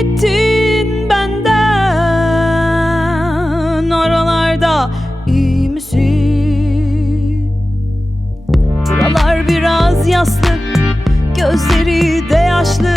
gittin benden Oralarda iyi misin? Buralar biraz yaslı Gözleri de yaşlı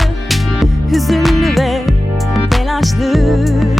Hüzünlü ve telaşlı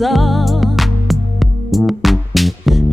bulsa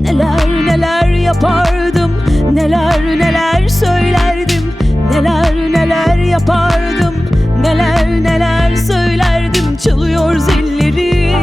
Neler neler yapardım Neler neler söylerdim Neler neler yapardım Neler neler söylerdim. Çalıyor zilleri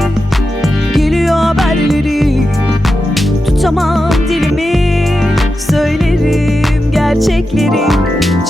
Geliyor haberleri. Tutamam dilimi Söylerim gerçekleri.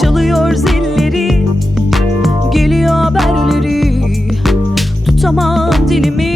Çalıyor zilleri Geliyor haberleri. Tutamam dilimi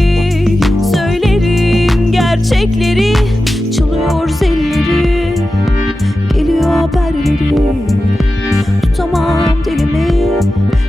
Tutamam dilimi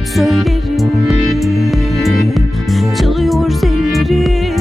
Söylerim. Çalıyor zilleri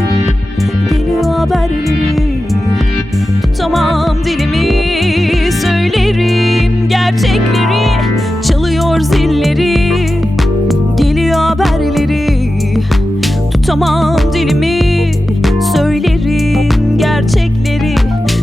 Geliyor haberleri Tutamam dilimi Söylerim gerçekleri. Çalıyor zilleri Geliyor haberleri. Tutamam dilimi Söylerim gerçekleri.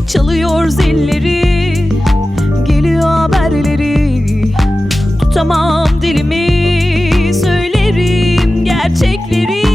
Çalıyor zilleri tutamam dilimi Söylerim gerçekleri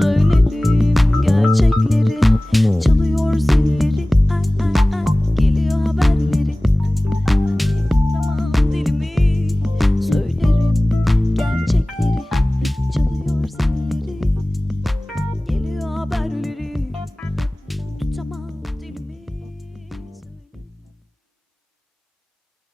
Söylerim gerçekleri